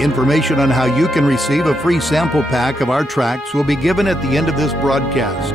Information on how you can receive a free sample pack of our tracts will be given at the end of this broadcast.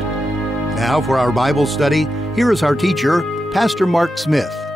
Now, for our Bible study, here is our teacher, Pastor Mark Smith.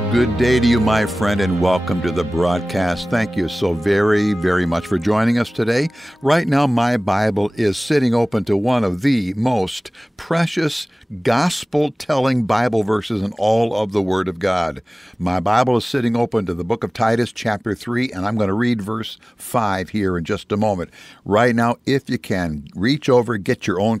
Good day to you, my friend, and welcome to the broadcast. Thank you so very, very much for joining us today. Right now, my Bible is sitting open to one of the most precious gospel telling Bible verses in all of the Word of God. My Bible is sitting open to the book of Titus, chapter 3, and I'm going to read verse 5 here in just a moment. Right now, if you can, reach over, get your own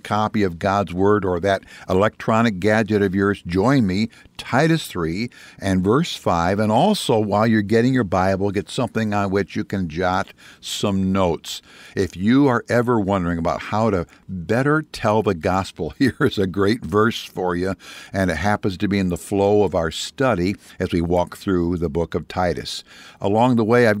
copy of God's Word or that electronic gadget of yours. Join me, Titus 3 and verse 5. And also, while you're getting your Bible, get something on which you can jot some notes. If you are ever wondering about how to better tell the gospel, here's a great verse for you, and it happens to be in the flow of our study as we walk through the book of Titus. Along the way, I've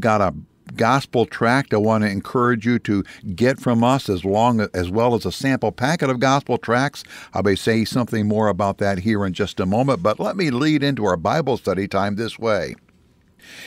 got a gospel tract I want to encourage you to get from us as long as well as a sample packet of gospel tracts. I'll be saying something more about that here in just a moment, but let me lead into our Bible study time this way.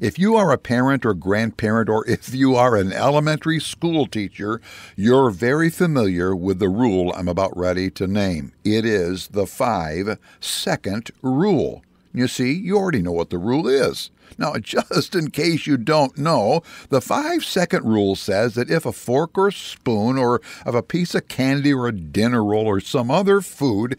If you are a parent or grandparent, or if you are an elementary school teacher, you're very familiar with the rule I'm about ready to name. It is the five second rule. You see, you already know what the rule is. Now, just in case you don't know, the five second rule says that if a fork or spoon or of a piece of candy or a dinner roll or some other food,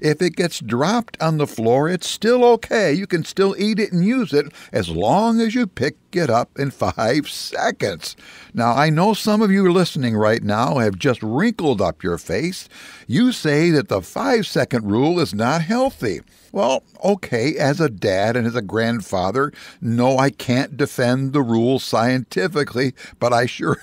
if it gets dropped on the floor, it's still okay. You can still eat it and use it as long as you pick it up in five seconds. Now, I know some of you listening right now have just wrinkled up your face. You say that the five second rule is not healthy. Well, okay, as a dad and as a grandfather, no, I can't defend the rule scientifically, but I sure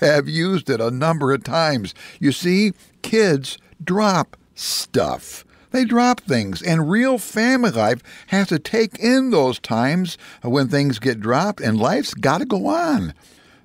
have used it a number of times. You see, kids drop stuff. They drop things, and real family life has to take in those times when things get dropped, and life's got to go on.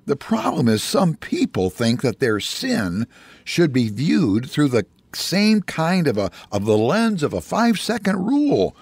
The problem is, some people think that their sin should be viewed through the same kind of a of the lens of a five second rule.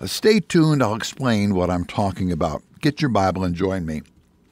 Uh, stay tuned, I'll explain what I'm talking about. Get your Bible and join me.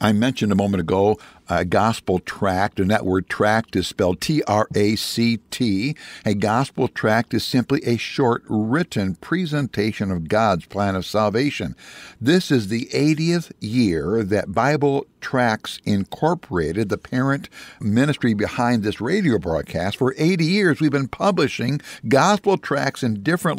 I mentioned a moment ago a gospel tract, and that word tract is spelled T R A C T. A gospel tract is simply a short written presentation of God's plan of salvation. This is the 80th year that Bible Tracts Incorporated, the parent ministry behind this radio broadcast. For 80 years, we've been publishing gospel tracts in different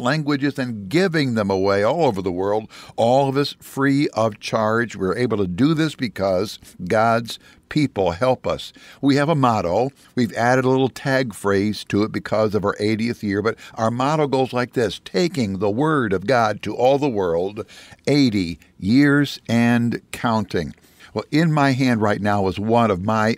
languages and giving them away all over the world, all of us free of charge. We're able to do this because God's people help us. We have a motto. We've added a little tag phrase to it because of our 80th year, but our motto goes like this taking the Word of God to all the world, 80 years and counting. Well, in my hand right now is one of my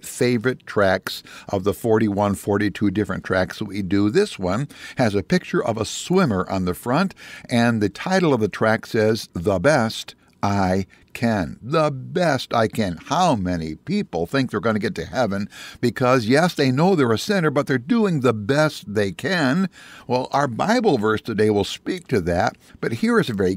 favorite tracts of the 41, 42 different tracts that we do. This one has a picture of a swimmer on the front, and the title of the tract says, The Best I can. The best I can. How many people think they're going to get to heaven because, yes, they know they're a sinner, but they're doing the best they can? Well, our Bible verse today will speak to that, but here is a very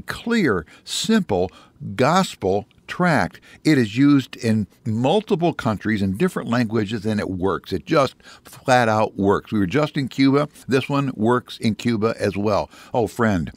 clear, simple gospel tract. It is used in multiple countries in different languages and it works. It just flat out works. We were just in Cuba. This one works in Cuba as well. Oh, friend,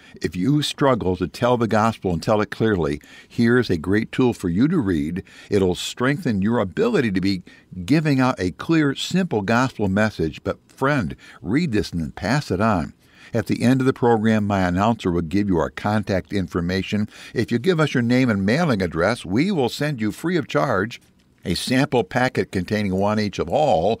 if you struggle to tell the gospel and tell it clearly, here's a great tool for you to read. It'll strengthen your ability to be giving out a clear, simple gospel message. But, friend, read this and then pass it on. At the end of the program, my announcer will give you our contact information. If you give us your name and mailing address, we will send you free of charge a sample packet containing one each of all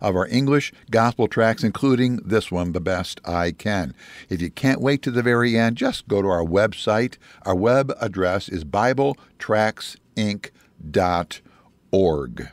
of our English gospel tracts, including this one, The Best I Can. If you can't wait to the very end, just go to our website. Our web address is BibleTractsinc.org.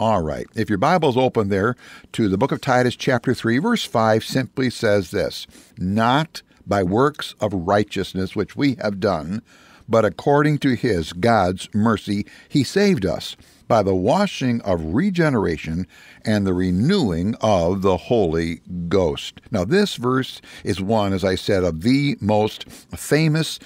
All right. If your Bible's open there to the book of Titus, chapter 3, verse 5, simply says this Not by works of righteousness which we have done, but according to his, God's mercy, he saved us by the washing of regeneration and the renewing of the Holy Ghost. Now, this verse is one, as I said, of the most famous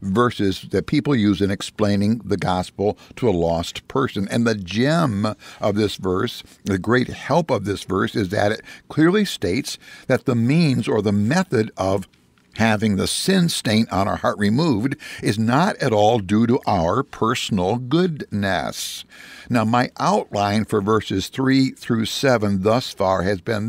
verses that people use in explaining the gospel to a lost person. And the gem of this verse, the great help of this verse, is that it clearly states that the means or the method of having the sin stain on our heart removed is not at all due to our personal goodness. Now, my outline for verses 3 through 7 thus far has been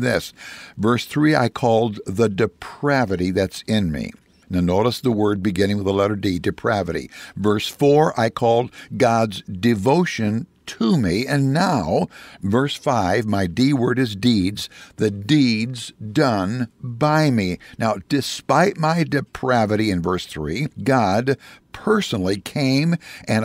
this. Verse 3 I called the depravity that's in me. Now, notice the word beginning with the letter D, depravity. Verse 4 I called God's devotion to me. And now, verse 5, my D word is deeds, the deeds done by me. Now, despite my depravity in verse 3, God personally came and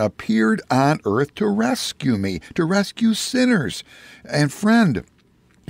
appeared on earth to rescue me, to rescue sinners. And friend,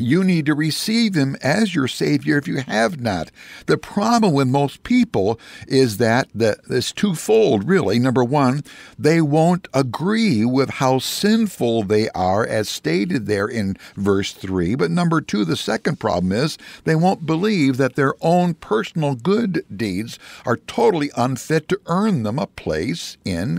you need to receive him as your Savior if you have not. The problem with most people is that the, it's twofold, really. Number one, they won't agree with how sinful they are, as stated there in verse 3. But number two, the second problem is they won't believe that their own personal good deeds are totally unfit to earn them a place in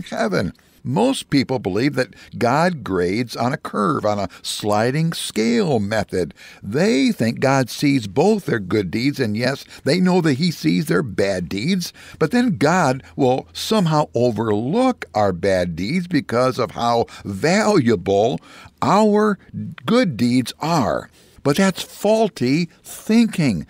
heaven. Most people believe that God grades on a curve, on a sliding scale method. They think God sees both their good deeds, and yes, they know that He sees their bad deeds, but then God will somehow overlook our bad deeds because of how valuable our good deeds are. But that's faulty thinking.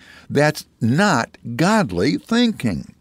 That's not godly thinking.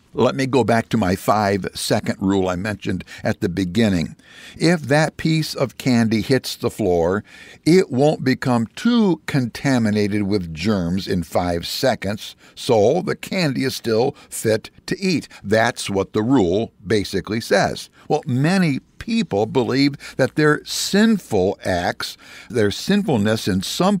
Let me go back to my five second rule I mentioned at the beginning. If that piece of candy hits the floor, it won't become too contaminated with germs in five seconds, so the candy is still fit to eat. That's what the rule basically says. Well, many people believe that their sinful acts, their sinfulness in some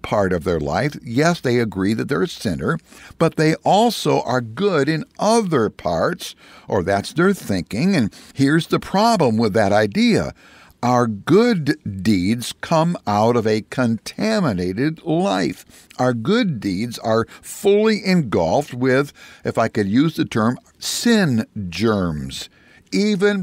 part of their life, yes, they agree that they're a sinner, but they also are good in other parts, or that's their thinking. And here's the problem with that idea. Our good deeds come out of a contaminated life. Our good deeds are fully engulfed with, if I could use the term, sin germs even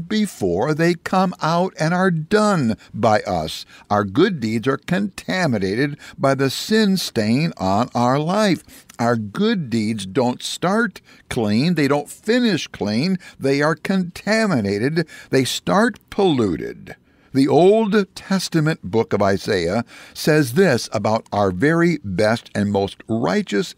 before they come out and are done by us. Our good deeds are contaminated by the sin stain on our life. Our good deeds don't start clean, they don't finish clean, they are contaminated, they start polluted. The Old Testament book of Isaiah says this about our very best and most righteous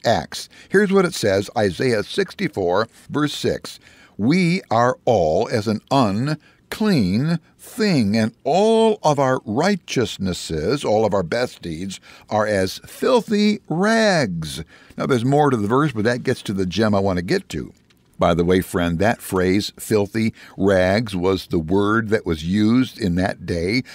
acts. Here's what it says Isaiah 64, verse 6 we are all as an unclean thing, and all of our righteousnesses, all of our best deeds, are as filthy rags. Now, there's more to the verse, but that gets to the gem I want to get to. By the way, friend, that phrase, filthy rags, was the word that was used in that day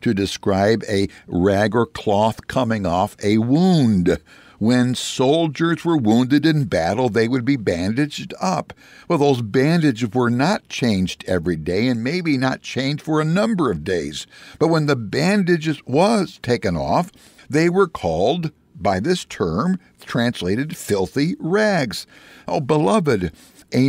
to describe a rag or cloth coming off a wound. When soldiers were wounded in battle, they would be bandaged up. Well, those bandages were not changed every day and maybe not changed for a number of days. But when the bandages was taken off, they were called by this term, translated filthy rags. Oh, beloved, a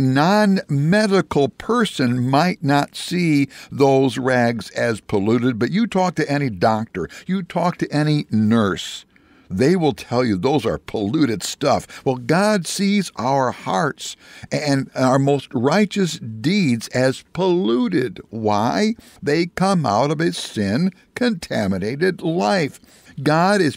non medical person might not see those rags as polluted, but you talk to any doctor, you talk to any nurse, they will tell you those are polluted stuff. Well, God sees our hearts and our most righteous deeds as polluted. Why? They come out of a sin contaminated life. God is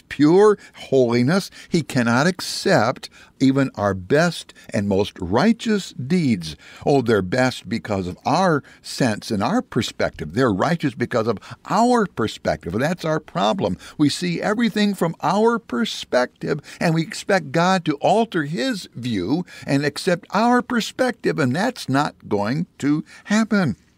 pure holiness. He cannot accept even our best and most righteous deeds. Oh, they're best because of our sense and our perspective. They're righteous because of our perspective. That's our problem. We see everything from our perspective, and we expect God to alter His view and accept our perspective, and that's not going to happen.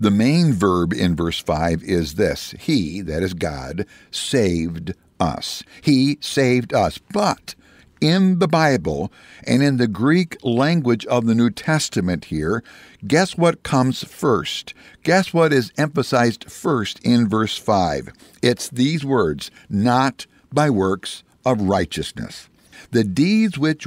The main verb in verse 5 is this He, that is God, saved us. He saved us. But in the Bible and in the Greek language of the New Testament here, guess what comes first? Guess what is emphasized first in verse 5? It's these words, not by works of righteousness. The deeds which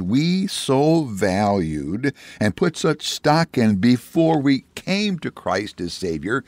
we so valued and put such stock in before we came to Christ as Savior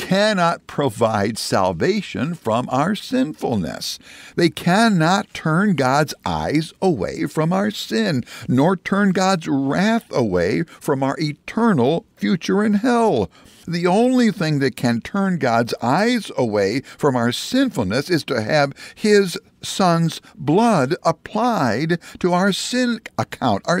cannot provide salvation from our sinfulness. They cannot turn God's eyes away from our sin, nor turn God's wrath away from our eternal future in hell. The only thing that can turn God's eyes away from our sinfulness is to have His Son's blood applied to our sin account, our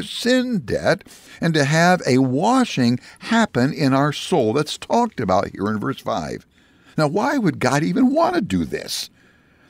sin debt, and to have a washing happen in our soul. That's talked about here in verse 5. Now, why would God even want to do this?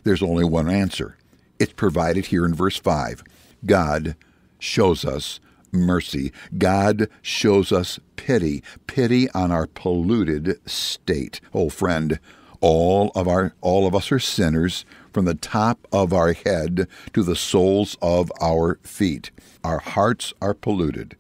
There's only one answer. It's provided here in verse 5. God shows us mercy. God shows us pity, pity on our polluted state. Oh friend, all of our all of us are sinners from the top of our head to the soles of our feet. Our hearts are polluted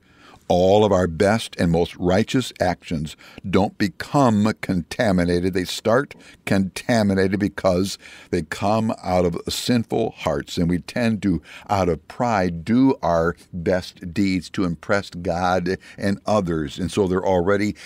all of our best and most righteous actions don't become contaminated. They start contaminated because they come out of sinful hearts. And we tend to, out of pride, do our best deeds to impress God and others. And so they're already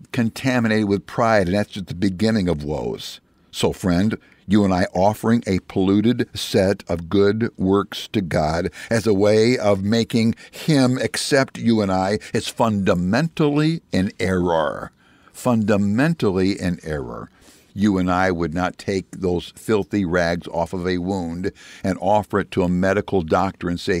contaminated with pride. And that's just the beginning of woes. So, friend, you and I offering a polluted set of good works to God as a way of making Him accept you and I is fundamentally an error. Fundamentally an error you and I would not take those filthy rags off of a wound and offer it to a medical doctor and say,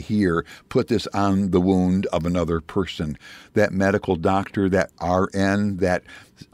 Here, put this on the wound of another person. That medical doctor, that RN, that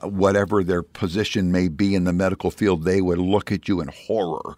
whatever their position may be in the medical field, they would look at you in horror.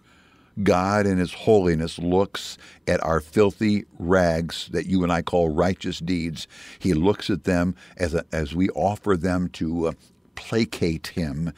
God in His holiness looks at our filthy rags that you and I call righteous deeds. He looks at them as, a, as we offer them to uh, placate Him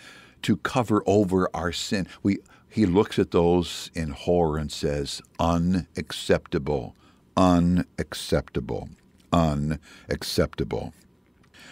to cover over our sin. We, he looks at those in horror and says, unacceptable, unacceptable, unacceptable.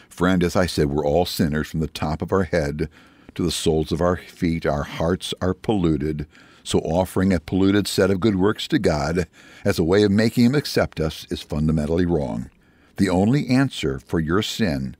Friend, as I said, we're all sinners from the top of our head to the soles of our feet. Our hearts are polluted. So offering a polluted set of good works to God as a way of making Him accept us is fundamentally wrong. The only answer for your sin,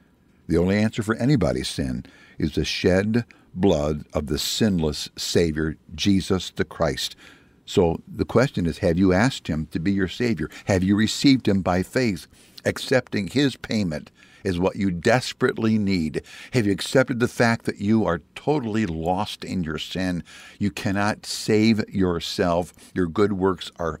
the only answer for anybody's sin, is the shed blood of the sinless Savior, Jesus the Christ. So the question is have you asked Him to be your Savior? Have you received Him by faith? Accepting His payment is what you desperately need. Have you accepted the fact that you are totally lost in your sin? You cannot save yourself. Your good works are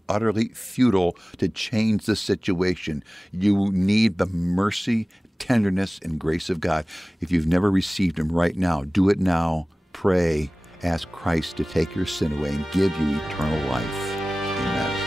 utterly futile to change the situation. You need the mercy tenderness and grace of God. If you've never received Him right now, do it now. Pray. Ask Christ to take your sin away and give you eternal life. Amen.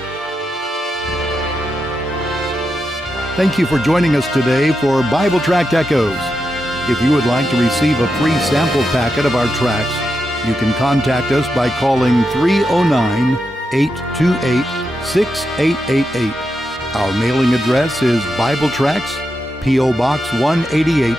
Thank you for joining us today for Bible Tract Echoes. If you would like to receive a free sample packet of our tracts, you can contact us by calling 309 828 6888. Our mailing address is Bible Tracts. P.O. Box 188,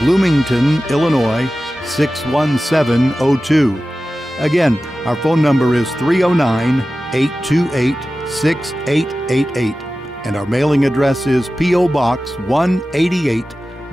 Bloomington, Illinois 61702. Again, our phone number is 309 828 6888, and our mailing address is P.O. Box 188,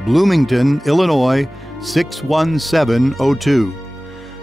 Bloomington, Illinois 61702.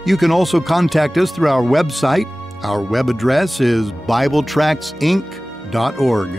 You can also contact us through our website. Our web address is BibleTractsInc.org.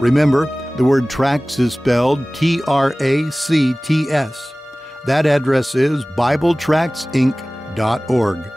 Remember, the word tracts is spelled T R A C T S. That address is BibleTractsInc.org.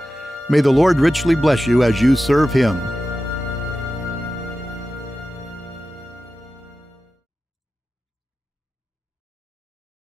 May the Lord richly bless you as you serve Him.